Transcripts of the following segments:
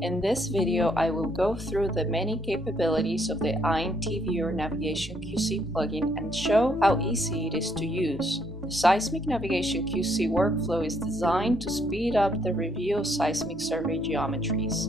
In this video, I will go through the many capabilities of the INTViewer Navigation QC plugin and show how easy it is to use. The Seismic Navigation QC workflow is designed to speed up the review of seismic survey geometries.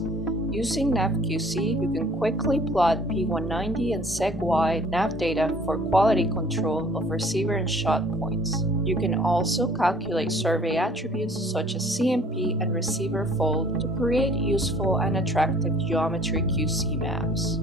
Using NavQC, you can quickly plot P190 and SegWide nav data for quality control of receiver and shot points. You can also calculate survey attributes such as CMP and receiver fold to create useful and attractive geometry QC maps.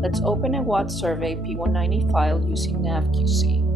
Let's open a WAD survey P190 file using NavQC.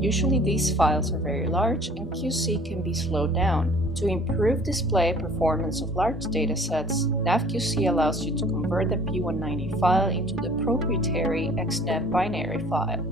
Usually these files are very large and QC can be slowed down. To improve display performance of large datasets, NavQC allows you to convert the P190 file into the proprietary XNav binary file.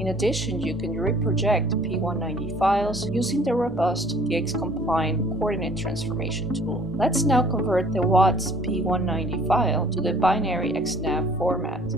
In addition, you can reproject P190 files using the robust GIGS compliant coordinate transformation tool. Let's now convert the WADS P190 file to the binary XNav format.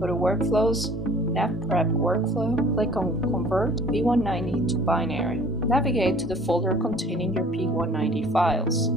Go to Workflows, NavPrep Workflow, click on Convert P190 to Binary. Navigate to the folder containing your P190 files.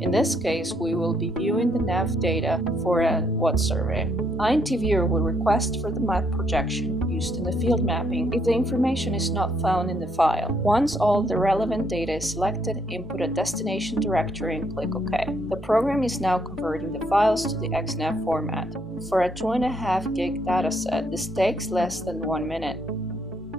In this case, we will be viewing the nav data for a WAD survey. INTViewer will request for the map projection used in the field mapping if the information is not found in the file. Once all the relevant data is selected, input a destination directory and click OK. The program is now converting the files to the XNAV format. For a 2.5 gig dataset, this takes less than one minute.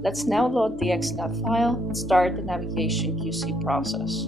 Let's now load the XNav file and start the navigation QC process.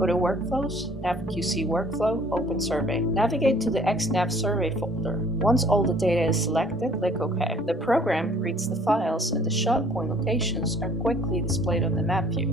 Go to Workflows, NavQC Workflow, Open Survey. Navigate to the XNav survey folder. Once all the data is selected, click OK. The program reads the files and the shot point locations are quickly displayed on the map view.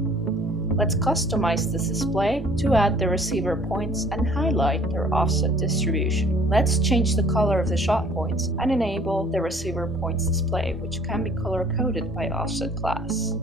Let's customize this display to add the receiver points and highlight their offset distribution. Let's change the color of the shot points and enable the receiver points display, which can be color-coded by offset class.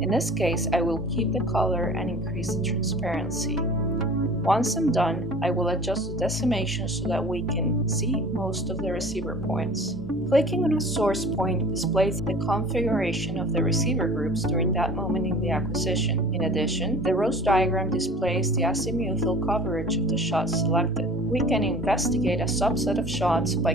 In this case, I will keep the color and increase the transparency. Once I'm done, I will adjust the decimation so that we can see most of the receiver points. Clicking on a source point displays the configuration of the receiver groups during that moment in the acquisition. In addition, the ROSE diagram displays the azimuthal coverage of the shots selected. We can investigate a subset of shots by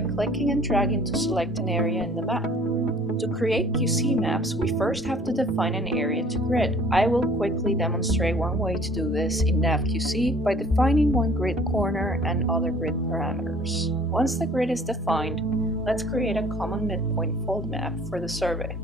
clicking and dragging to select an area in the map. To create QC maps, we first have to define an area to grid. I will quickly demonstrate one way to do this in NavQC by defining one grid corner and other grid parameters. Once the grid is defined, Let's create a common midpoint fold map for the survey.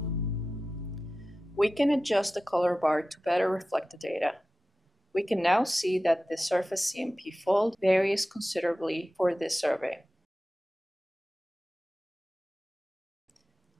We can adjust the color bar to better reflect the data. We can now see that the surface CMP fold varies considerably for this survey.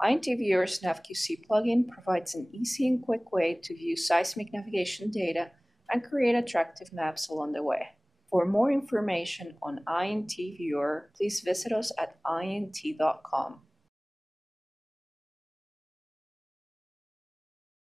INTViewer's NavQC plugin provides an easy and quick way to view seismic navigation data and create attractive maps along the way. For more information on INT Viewer, please visit us at int.com.